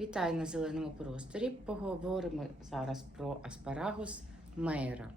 Вітаю на зеленому просторі. Поговоримо зараз про аспарагус Мейра.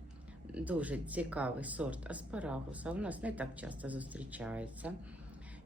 Дуже цікавий сорт аспарагуса. У нас не так часто зустрічається.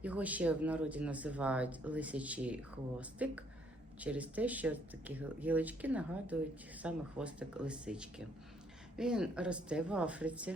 Його ще в народі називають лисячий хвостик через те, що такі гілочки нагадують саме хвостик лисички. Він росте в Африці.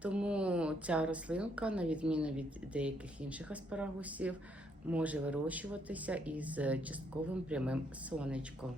Тому ця рослинка, на відміну від деяких інших аспарагусів, може вирощуватися із частковим прямим сонечком.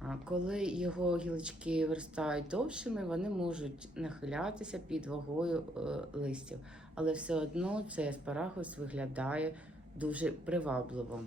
А коли його гілочки виростають довшими, вони можуть нахилятися під вагою е, листів, але все одно цей аспарагус виглядає дуже привабливо.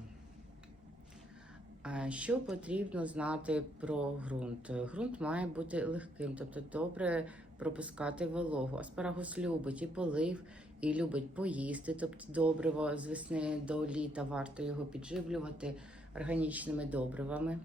Що потрібно знати про ґрунт? Ґрунт має бути легким, тобто добре пропускати вологу. Аспарагус любить і полив, і любить поїсти, тобто добриво з весни до літа варто його підживлювати органічними добривами.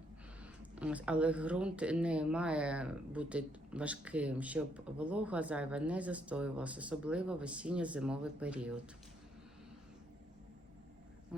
Але ґрунт не має бути важким, щоб волога зайва не застоювалася, особливо в осінньо-зимовий період.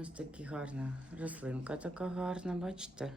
Ось така гарна рослинка, така гарна, бачите?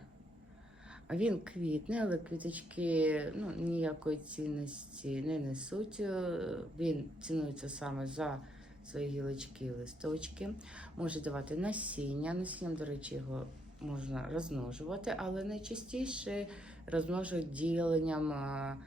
А він квітне, але квіточки ну, ніякої цінності не несуть. Е, Він цінується саме за свої гілочки і листочки. Може давати насіння. Насінням, до речі, його можна розмножувати, але найчастіше розмножують діленням а,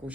кущів.